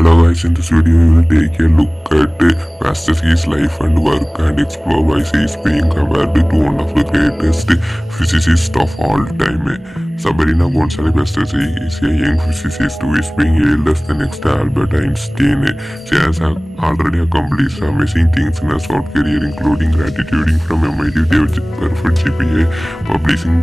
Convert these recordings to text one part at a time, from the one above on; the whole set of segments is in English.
Hello guys, in this video we will take a look at uh, Pasterski's life and work and explore why he is being compared to one of the greatest physicists of all time. Sabrina is a young physicist who is being hailed as the next Albert Einstein. She has uh, already accomplished amazing things in her short career including graduating from MIT with a perfect GPA, publishing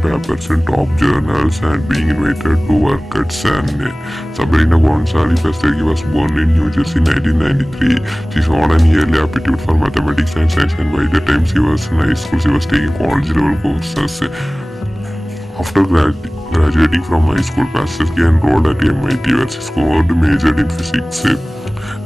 papers in top journals and being invited to work at CERN. Sabrina Pasterki was born in New Jersey in 1993. She showed an early aptitude for mathematics and science and by the time she was in high school she was taking college level courses. After grad- graduating from high school, Pasterski enrolled at MIT where she scored majored in physics.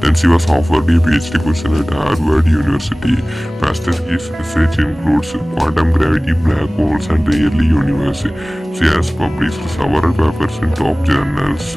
Then she was offered a PhD position at Harvard University. Pasterski's research includes quantum gravity, black holes, and the early universe. She has published several papers in top journals.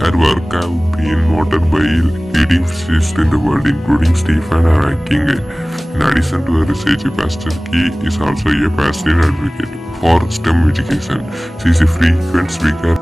Her work have been noted by leading physicists in the world, including Stephen Hawking. In addition to her research, Pasterski is also a passionate advocate for STEM education. She is a frequent speaker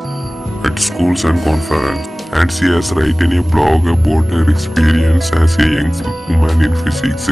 at schools and conferences, and she has written a blog about her experience as a young woman in physics.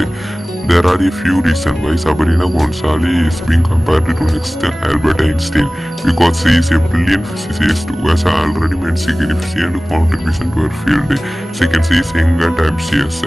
There are a few reasons why Sabrina Gonzalez is being compared to next Albert Einstein because she is a brilliant physicist who has already made significant contribution to her field. Second, she is young and ambitious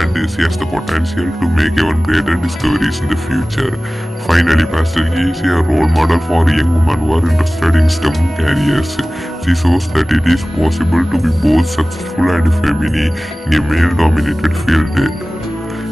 and she has the potential to make even greater discoveries in the future. Finally, Pasterski is a role model for young women who are interested in STEM careers. She shows that it is possible to be both successful and feminine in a male-dominated field.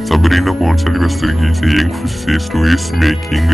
Sabrina Pasterski is a young physicist who is making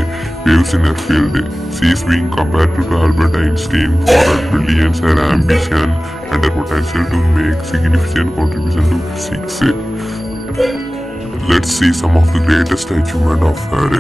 waves in her field. She is being compared to Albert Einstein for her brilliance, her ambition, and her potential to make significant contribution to physics. Let's see some of the greatest achievement of her.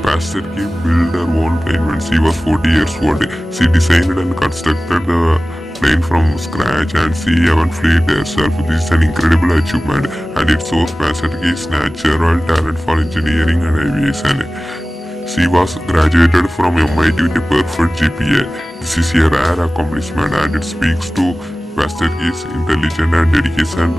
Pasterski built her own plane when she was 40 years old. She designed and constructed the plane from scratch and she even flew it herself. This is an incredible achievement and it shows Pasterski's natural talent for engineering and aviation. She was graduated from MIT with a perfect GPA. This is a rare accomplishment and it speaks to Pasterski's intelligence and dedication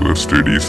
to her studies.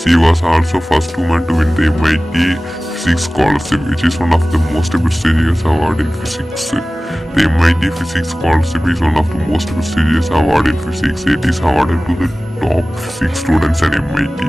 She was also first woman to win the MIT Physics Scholarship, which is one of the most prestigious award in physics. The MIT Physics Scholarship is one of the most prestigious award in physics. It is awarded to the top physics students at MIT.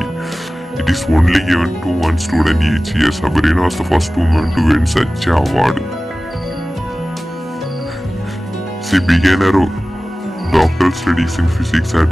It is only given to one student each year. Sabrina was the first woman to win such award. She began her doctoral studies in physics at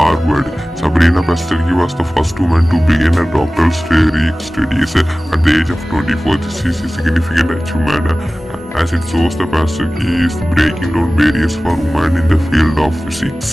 Harvard. Sabrina Pasterski was the first woman to begin her doctoral studies at the age of 24. This is a significant achievement uh, as it shows the Pasterski is breaking down barriers for women in the field of physics.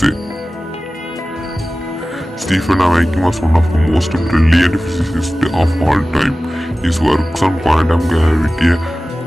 Stephen Hawking was one of the most brilliant physicists of all time. His works on quantum gravity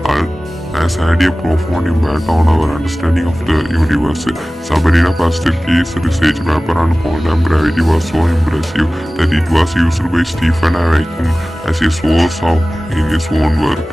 are, has had a profound impact on our understanding of the universe. Sabrina Pasterski's research paper on quantum gravity was so impressive that it was used by Stephen Hawking as a source of in his own work.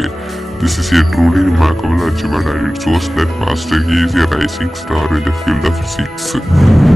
This is a truly remarkable achievement and it shows that Pasterski is a rising star in the field of physics.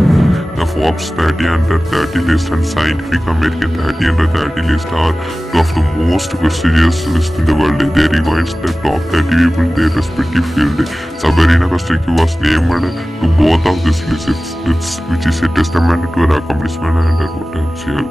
Forbes 30 under 30 list and Scientific American 30 under 30 list are two of the most prestigious lists in the world. They recognise the top 30 people in their respective field. Sabrina Pasterski was named to both of these lists, it's- which is a testament to her accomplishment and her potential.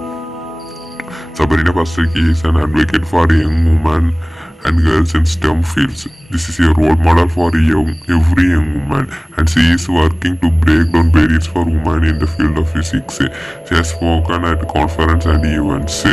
Sabrina Pasterski is an advocate for young women and girls in STEM fields. This is a role model for young, every young woman and she is working to break down barriers for women in the field of physics. She has spoken at conferences and events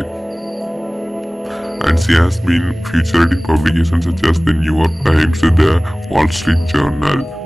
and she has been featured in publications such as the New York Times the Wall Street Journal.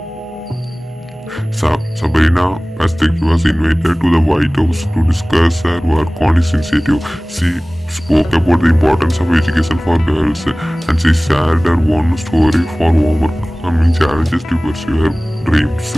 Sa- Sabrina Pasterski was invited to the White House to discuss her work on this initiative. She spoke about the importance of education for girls and she shared her own story for overcoming challenges to pursue her dreams.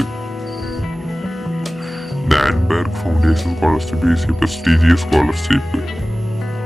The Anberg Foundation Scholarship is a prestigious scholarship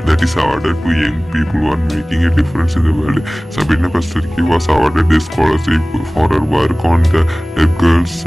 that is awarded to young people who are making a difference in the world. Sabrina Pasterski was awarded a scholarship for her work on the uh, Girls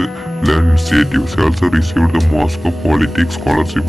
Learn Initiative. She also received the Moscow Politics Scholarship,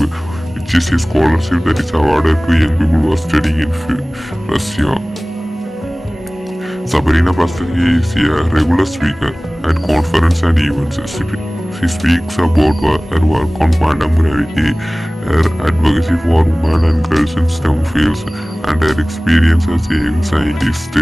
which is a scholarship that is awarded to young people who are studying in Russia. Sabrina Pasterski is a regular speaker at conferences and events. She- speaks about her her work on quantum gravity, her advocacy for women and girls in STEM fields, and her experience as a young scientist.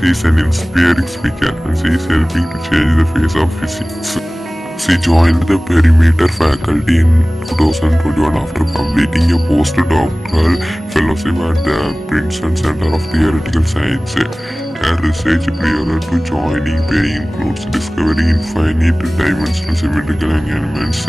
She is an inspiring speaker and she is helping to change the face of physics. She joined the Perimeter faculty in 2021 after completing a postdoctoral fellowship at the Princeton Center of Theoretical Science. Her research prior to joining Perry includes discovering infinite dimensional symmetrical elements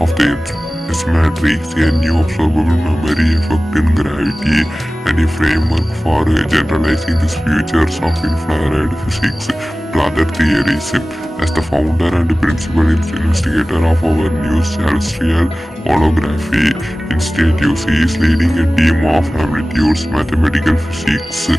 of the S matrix, a new observable memory effect in gravity, and a framework for uh, generalizing the futures of infrared physics, planet theories. As the founder and principal investigator of our new celestial holography institute, she is leading a team of amplitudes mathematical physics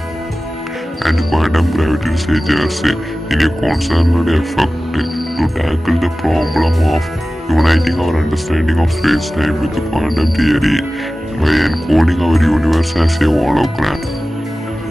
and quantum gravity researchers in a concerted effort to tackle the problem of uniting our understanding of space-time with the quantum theory by encoding our universe as a hologram.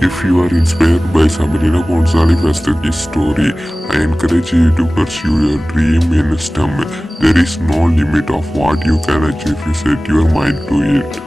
If you are inspired by Sabrina Gonzalez story, I encourage you to pursue your dream in STEM. There is no limit of what you can achieve if you set your mind to it.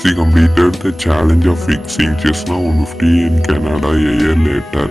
She completed the challenge of fixing Cessna 150 in Canada a year later,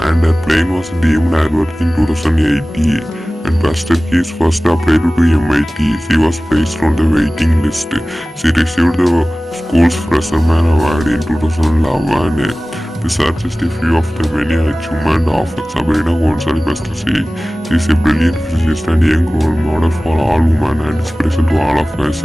and her plane was deemed airworthy in 2080. When Pasterski's first applied to MIT, she was placed on the waiting list. She received the school's Freshman Award in 2011. These are just a few of the many achievements of Sabrina Gonzalez Pasterki. She is a brilliant physicist and young role model for all women and inspiration to all of us.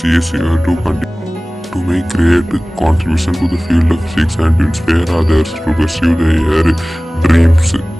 She is here to continue to make great contribution to the field of physics and inspire others to pursue their dreams.